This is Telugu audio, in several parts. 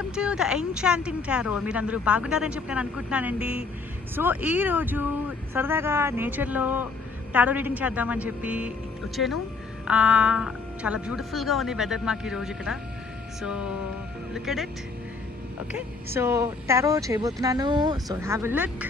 Welcome to the enchanting tarot మీరందరూ బాగున్నారని చెప్పి నేను అనుకుంటున్నానండి. సో ఈరోజు సరదాగా నేచర్లో టారో రీడింగ్ చేద్దామని చెప్పి వచ్చాను. చాలా బ్యూటిఫుల్గా ఉంది వెదర్ మాకు ఈరోజు ఇక్కడ. So look at it okay so tarot చేయబోతున్నాను. So have a look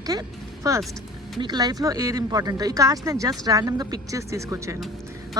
okay first మీకు లైఫ్లో ఏది ఇంపార్టెంట్ ఈ కార్డ్స్ నేను జస్ట్ ర్యాండమ్గా పిక్ చేసి తీసుకొచ్చాను.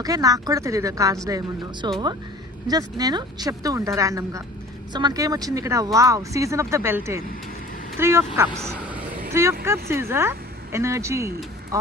ఓకే నాకు కూడా తెలియదు కార్డ్స్లో ఏముందో. సో జస్ట్ నేను చెప్తూ ఉంటాను ర్యాండమ్గా సో మనకేమొచ్చింది ఇక్కడ? Wow season of the Beltane three of cups. Three of cups is a energy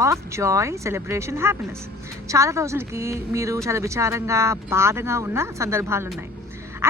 of joy celebration happiness. చాలా రోజులకి మీరు చాలా విచారంగా బాధగా ఉన్న సందర్భాలు ఉన్నాయి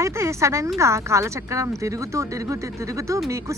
అయితే సడన్గా కాలచక్రం తిరుగుతూ తిరుగుతూ తిరుగుతూ మీకు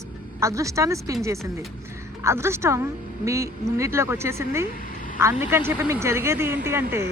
అదృష్టాన్ని స్పిన్ చేసింది. అదృష్టం మీ ముంగిట్లోకి వచ్చేసింది అందుకని చెప్పి మీకు జరిగేది ఏంటి అంటే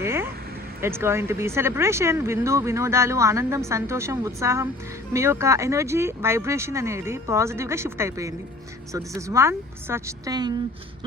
it's going to be celebration విందు వినోదాలు ఆనందం సంతోషం ఉత్సాహం. మీ యొక్క ఎనర్జీ వైబ్రేషన్ అనేది పాజిటివ్గా షిఫ్ట్ అయిపోయింది. So this is one such thing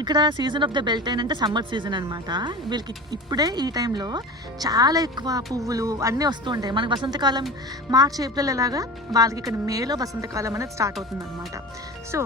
ఇక్కడ సీజన్ ఆఫ్ ద బెల్ట్ అంటే సమ్మర్ సీజన్ అనమాట వీళ్ళకి ఇప్పుడే ఈ టైంలో చాలా ఎక్కువ పువ్వులు అన్నీ వస్తూ ఉంటాయి. మనకి వసంతకాలం మార్చ్ ఏప్రిల్ ఎలాగా వాళ్ళకి ఇక్కడ మేలో వసంతకాలం అనేది స్టార్ట్ అవుతుంది అనమాట so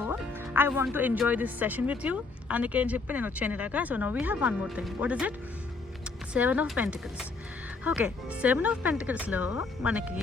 I want to enjoy this session with you అందుకే అని చెప్పి నేను వచ్చాను ఇలాగా so now we have one more thing what is it seven of pentacles okay seven of పెంటికల్స్లో మనకి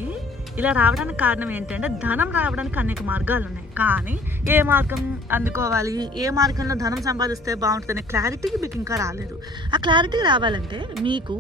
ఇలా రావడానికి కారణం ఏంటంటే ధనం రావడానికి అనేక మార్గాలు ఉన్నాయి. కానీ ఏ మార్గం అందుకోవాలి? ఏ మార్గంలో ధనం సంపాదిస్తే బాగుంటుందనే క్లారిటీ మీకు ఇంకా రాలేదు. ఆ క్లారిటీ రావాలంటే మీకు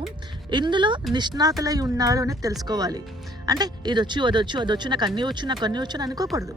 ఇందులో నిష్ణాతులై ఉన్నారు అనేది తెలుసుకోవాలి. అంటే ఇది వచ్చి అదొచ్చు వచ్చి నాకు అన్నీ వచ్చు నాకు అన్నీ వచ్చు అని అనుకోకూడదు.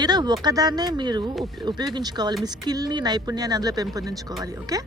ఏదో ఒకదాన్నే మీరు ఉపయోగించుకోవాలి. మీ స్కిల్ని నైపుణ్యాన్ని అందులో పెంపొందించుకోవాలి. Okay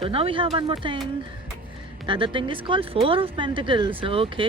so no we have one more thing the other thing is call four of pentacles okay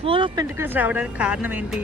four of pentacles రావడానికి కారణం ఏంటి?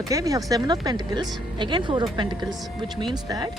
Okay we have seven of pentacles again four of pentacles which means that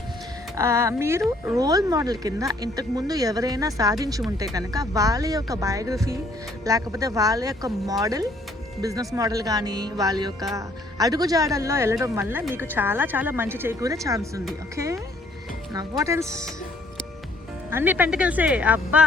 మీరు రోల్ మోడల్ కింద ఇంతకుముందు ఎవరైనా సాధించి ఉంటే కనుక వాళ్ళ యొక్క బయోగ్రఫీ లేకపోతే వాళ్ళ యొక్క మోడల్ బిజినెస్ మోడల్ కానీ వాళ్ళ యొక్క అడుగుజాడల్లో వెళ్ళడం వల్ల మీకు చాలా చాలా మంచి చేకూరే ఛాన్స్ ఉంది. ఓకే నా వాట్ ఎల్స్ అన్ని పెంటికల్సే అబ్బా!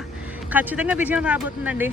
ఖచ్చితంగా విజయం రాబోతుందండి.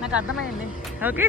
నాకు అర్థమైంది. ఓకే?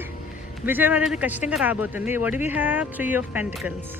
విజయం అనేది ఖచ్చితంగా రాబోతుంది. What we have three of pentacles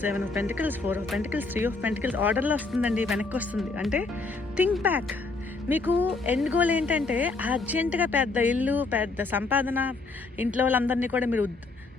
seven of pentacles four of pentacles three of pentacles ఆర్డర్లో వస్తుందండి వెనక్కి వస్తుంది. అంటే థింక్ బ్యాక్ మీకు ఎండ్ గోల్ ఏంటంటే అర్జెంటుగా పెద్ద ఇల్లు పెద్ద సంపాదన ఇంట్లో వాళ్ళందరినీ కూడా మీరు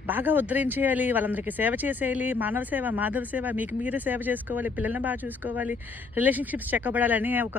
బాగా ఉద్ధరించేయాలి. వాళ్ళందరికీ సేవ చేసేయాలి. మానవ సేవ మాధవ సేవ మీకు మీరే సేవ చేసుకోవాలి. పిల్లల్ని బాగా చూసుకోవాలి. రిలేషన్షిప్స్ చెక్కబడాలి అనే ఒక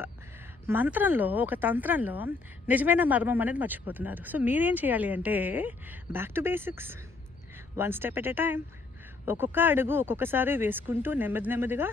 మంత్రంలో ఒక తంత్రంలో నిజమైన మర్మం అనేది మర్చిపోతున్నారు. సో మీరేం చేయాలి అంటే back to basics one step at a time ఒక్కొక్క అడుగు ఒక్కొక్కసారి వేసుకుంటూ నెమ్మది నెమ్మదిగా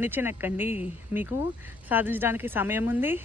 నిచ్చెనెక్కండి. మీకు సాధించడానికి సమయం ఉంది.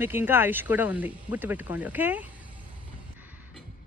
మీకు ఇంకా ఆయుష్ కూడా ఉంది. గుర్తుపెట్టుకోండి ఓకే?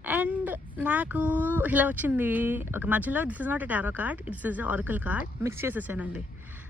అండ్ నాకు ఇలా వచ్చింది. ఒక మధ్యలో this is not a tarot card this is oracle card mix చేసేసానండి.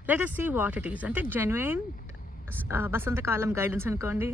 Let us see what it is అంటే జెన్యున్ వసంతకాలం గైడెన్స్ అనుకోండి.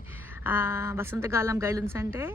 వసంతకాలం గైడెన్స్ అంటే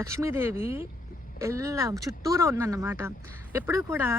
లక్ష్మీదేవి ఎల్లా చుట్టూరా ఉందన్నమాట. ఎప్పుడూ కూడా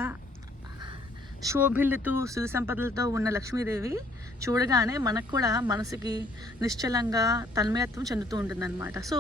శోభిల్లుతూ సిరి సంపదలతో ఉన్న లక్ష్మీదేవి చూడగానే మనకు కూడా మనసుకి నిశ్చలంగా తన్మయత్వం చెందుతూ ఉంటుందన్నమాట. సో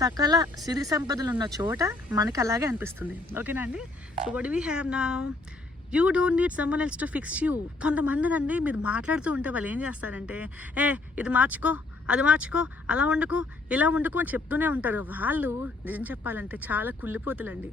సకల సిరి సంపదలు ఉన్న చోట మనకి అలాగే అనిపిస్తుంది. ఓకేనా అండి? సో వడ్ వీ హ్యావ్ నా you don't need someone else to fix you కొంతమందినండి మీరు మాట్లాడుతూ ఉంటే వాళ్ళు ఏం చేస్తారంటే ఏ ఇది మార్చుకో అది మార్చుకో అలా వండుకో ఇలా వండుకో అని చెప్తూనే ఉంటారు. వాళ్ళు నిజం చెప్పాలంటే చాలా కుళ్ళిపోతులండి.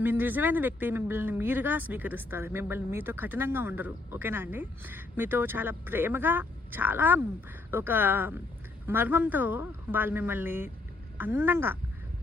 మీ నిజమైన వ్యక్తి మిమ్మల్ని మీరుగా స్వీకరిస్తారు. మిమ్మల్ని మీతో కఠినంగా ఉండరు. ఓకేనా అండి? మీతో చాలా ప్రేమగా చాలా ఒక మర్మంతో వాళ్ళు మిమ్మల్ని అందంగా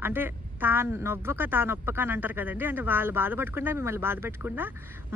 అంటే తాను నవ్వక తాను ఒప్పక అని అంటారు కదండి. అంటే వాళ్ళు బాధపడకుండా మిమ్మల్ని బాధ పెట్టకుండా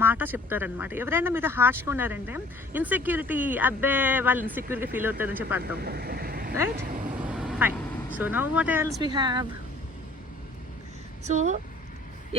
మాట చెప్తారనమాట ఎవరైనా మీతో హార్ష్గా ఉన్నారంటే ఇన్సెక్యూరిటీ అబ్బే వాళ్ళు ఇన్సెక్యూరిటీ ఫీల్ అవుతారని చెప్పి అర్థం. Right fine so now what else we have so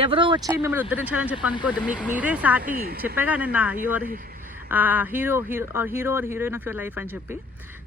ఎవరో వచ్చి మిమ్మల్ని ఉద్ధరించాలని చెప్పి అనుకోద్దు. మీకు మీరే సాటి చెప్పాగా నిన్న your hero hero hero or heroine of your life అని చెప్పి.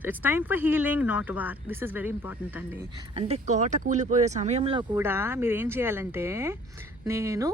So it's time for healing not war this is very important అండి. అంటే కోట కూలిపోయే సమయంలో కూడా మీరు ఏం చేయాలంటే నేను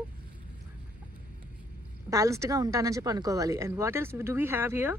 బ్యాలెన్స్డ్గా ఉంటానని చెప్పి అనుకోవాలి. And what else do we have here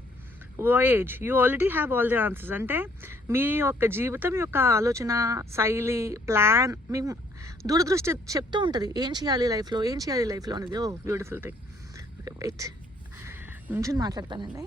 voyage you already have all the answers అంటే మీ యొక్క జీవితం యొక్క ఆలోచన శైలి ప్లాన్ మీ దూరదృష్టి చెప్తూ ఉంటుంది. ఏం చేయాలి లైఫ్లో? ఏం చేయాలి లైఫ్లో అనేది? ఓ బ్యూటిఫుల్ థింగ్ ఓకే వెయిట్ నుంచి మాట్లాడతానండి.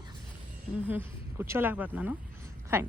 కూర్చోలేకపోతున్నాను. ఫైన్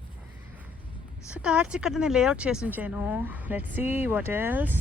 సో కార్డ్స్ ఇక్కడ నేను లేఅవుట్ చేసి ఉంచాను. Let see what else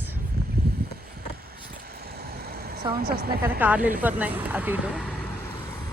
sounds వస్తున్నాయి కదా కార్లు వెళ్ళిపోతున్నాయి అటు ఇటు.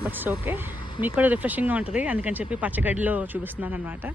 బట్ ఓకే మీకు కూడా రిఫ్రెషింగ్గా ఉంటుంది. అందుకని చెప్పి పచ్చగడ్డిలో చూపిస్తున్నాను అనమాట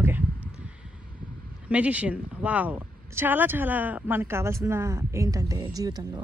ఓకే మెజిషియన్ వావ్ చాలా చాలా మనకు కావాల్సిన ఏంటంటే జీవితంలో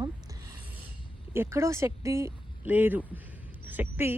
ఎక్కడో శక్తి లేదు. శక్తి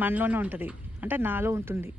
మనలోనే ఉంటుంది. అంటే నాలో ఉంటుంది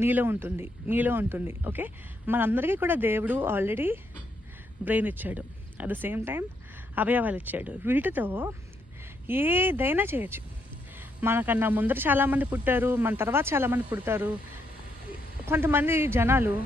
నీలో ఉంటుంది మీలో ఉంటుంది ఓకే? మనందరికీ కూడా దేవుడు ఆల్రెడీ బ్రెయిన్ ఇచ్చాడు. అట్ ద సేమ్ టైం అవయవాలు ఇచ్చాడు. వీటితో ఏదైనా చేయొచ్చు. మనకన్నా ముందర చాలామంది పుట్టారు మన తర్వాత చాలామంది పుడతారు. కొంతమంది జనాలు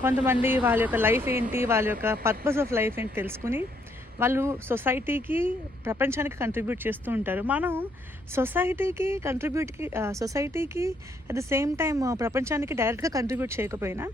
కొంతమంది వాళ్ళ యొక్క లైఫ్ ఏంటి వాళ్ళ యొక్క పర్పస్ ఆఫ్ లైఫ్ ఏంటి తెలుసుకుని వాళ్ళు సొసైటీకి ప్రపంచానికి కంట్రిబ్యూట్ చేస్తూ ఉంటారు. మనం సొసైటీకి కంట్రిబ్యూట్కి సొసైటీకి అట్ ద సేమ్ టైం ప్రపంచానికి డైరెక్ట్గా కంట్రిబ్యూట్ చేయకపోయినా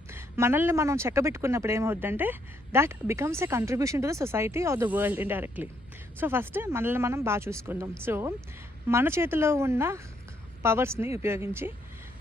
మనల్ని మనం చెక్కబెట్టుకున్నప్పుడు ఏమవుద్దంటే that becomes a contribution to the society or the world indirectly so first మనల్ని మనం బాగా చూసుకుందాం. సో మన చేతిలో ఉన్న పవర్స్ని ఉపయోగించి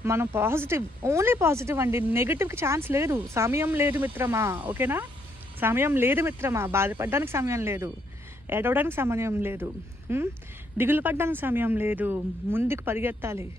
మనం పాజిటివ్ ఓన్లీ పాజిటివ్ అండి. నెగిటివ్కి ఛాన్స్ లేదు. సమయం లేదు మిత్రమా? ఓకేనా సమయం లేదు మిత్రమా బాధపడడానికి సమయం లేదు. ఏడవడానికి సమయం లేదు. దిగులు పడడానికి సమయం లేదు. ముందుకు పరిగెత్తాలి.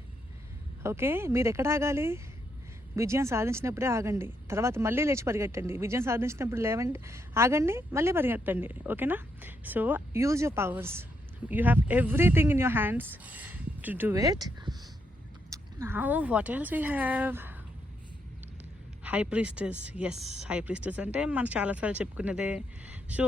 ఓకే? మీరు ఎక్కడ ఆగాలి? విజయం సాధించినప్పుడే ఆగండి. తర్వాత మళ్ళీ లేచి పరిగెట్టండి. విజయం సాధించినప్పుడు లేవండి. ఆగండి మళ్ళీ పరిగెత్తండి. ఓకేనా? So use your powers you have everything in your hands to do it now what else we have high priestess yes high priestess అంటే మనం చాలాసార్లు చెప్పుకున్నదే. సో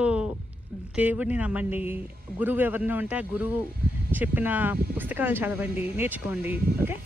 దేవుడిని నమ్మండి. గురువు ఎవరినో ఉంటే ఆ గురువు చెప్పిన పుస్తకాలు చదవండి నేర్చుకోండి. ఓకే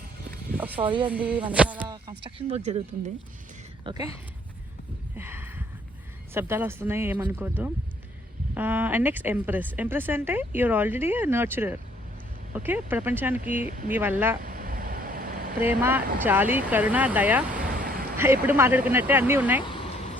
సారీ oh, అండి వెనకాల కన్స్ట్రక్షన్ వర్క్ జరుగుతుంది. ఓకే శబ్దాలు వస్తున్నాయి ఏమనుకోవద్దు. అండ్ నెక్స్ట్ ఎంప్రెస్ ఎంప్రెస్ అంటే యూఆర్ ఆల్రెడీ నర్చరర్ ఓకే ప్రపంచానికి మీ వల్ల ప్రేమ జాలి కరుణ దయ ఎప్పుడు మాట్లాడుకున్నట్టే అన్నీ ఉన్నాయి.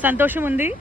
సంతోషం ఉంది.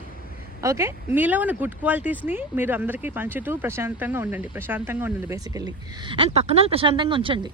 ఓకే? మీలో ఉన్న గుడ్ క్వాలిటీస్ని మీరు అందరికీ పంచుతూ ప్రశాంతంగా ఉండండి. ప్రశాంతంగా ఉండండి బేసికల్లీ. అండ్ పక్కన వాళ్ళు ప్రశాంతంగా ఉంచండి.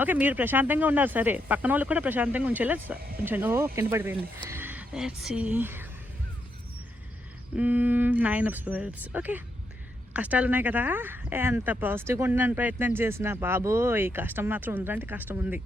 ఓకే? మీరు ప్రశాంతంగా ఉన్నారు. సరే. పక్కన వాళ్ళు కూడా ప్రశాంతంగా ఉంచేలా ఉంచండి. ఓ కింద పడిపోయింది. See nine of swords okay? కష్టాలు ఉన్నాయి కదా? ఎంత పాజిటివ్గా ఉండడానికి ప్రయత్నం చేసిన బాబోయ్ కష్టం మాత్రం ఉందంటే కష్టం ఉంది.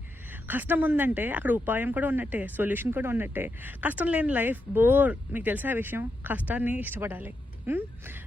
కష్టం ఉందంటే అక్కడ ఉపాయం కూడా ఉన్నట్టే సొల్యూషన్ కూడా ఉన్నట్టే. కష్టం లేని లైఫ్ బోర్. మీకు తెలుసా ఆ విషయం? కష్టాన్ని ఇష్టపడాలి.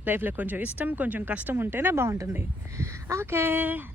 లైఫ్లో కొంచెం ఇష్టం కొంచెం కష్టం ఉంటేనే బాగుంటుంది. ఓకే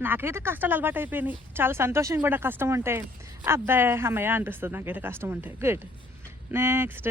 నాకైతే కష్టాలు అలవాటు అయిపోయినాయి చాలా సంతోషం కూడా కష్టం ఉంటే అబ్బాయి అమ్మయ్య అనిపిస్తుంది నాకైతే కష్టం ఉంటే. Good next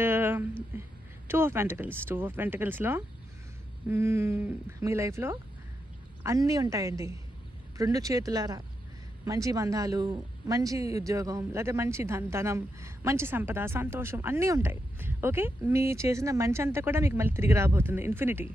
two of pentacles two of పెంటికల్స్లో మీ లైఫ్లో అన్నీ ఉంటాయండి. రెండు చేతులారా. మంచి బంధాలు మంచి ఉద్యోగం లేకపోతే మంచి ధన ధనం మంచి సంపద సంతోషం అన్నీ ఉంటాయి. ఓకే? మీ చేసిన మంచి అంతా కూడా మీకు మళ్ళీ తిరిగి రాబోతుంది. Infinity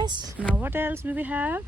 yes now what else we have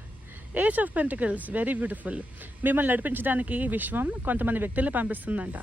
ace of pentacles very beautiful మిమ్మల్ని నడిపించడానికి విశ్వం కొంతమంది వ్యక్తులను పంపిస్తుందంట.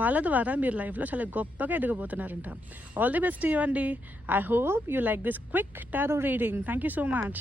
వాళ్ళ ద్వారా మీరు లైఫ్లో చాలా గొప్పగా ఎదగబోతున్నారంట. ఆల్ ది బెస్ట్ ఇవ్వండి I hope you like this quick tarot reading thank you so much